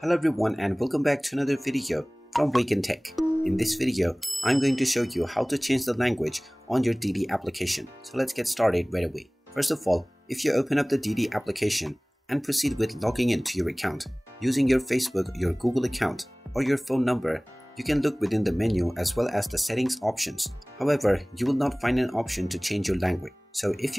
Hello everyone and welcome back to another video from Wake&Tech. In this video, I'm going to show you how to change the language on your DiDi application. So let's get started right away. First of all, if you open up the DiDi application and proceed with logging into your account using your Facebook, your Google account, or your phone number, you can look within the menu as well as the settings options. However, you will not find an option to change your language. So if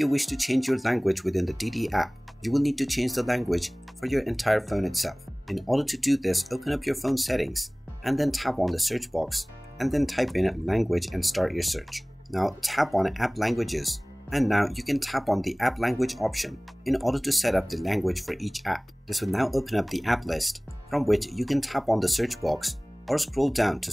you wish to change your language within the DiDi app, you will need to change the language for your entire phone itself. In order to do this, open up your phone settings and then tap on the search box and then type in language and start your search. Now tap on app languages and now you can tap on the app language option in order to set up the language for each app. This will now open up the app list from which you can tap on the search box or scroll down to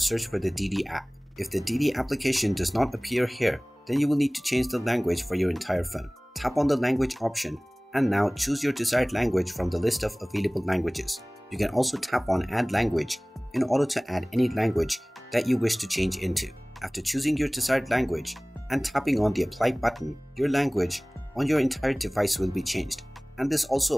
search for the DiDi app. If the DiDi application does not appear here, then you will need to change the language for your entire phone. Tap on the language option and now choose your desired language from the list of available languages. You can also tap on add language in order to add any language that you wish to change into. After choosing your desired language and tapping on the apply button, your language on your entire device will be changed. And this also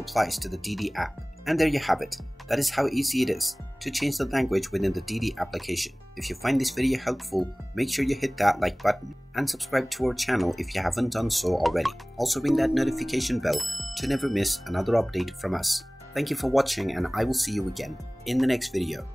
applies to the DiDi app. And there you have it. That is how easy it is to change the language within the DiDi application. If you find this video helpful, make sure you hit that like button and subscribe to our channel if you haven't done so already. Also ring that notification bell to never miss another update from us. Thank you for watching and I will see you again in the next video.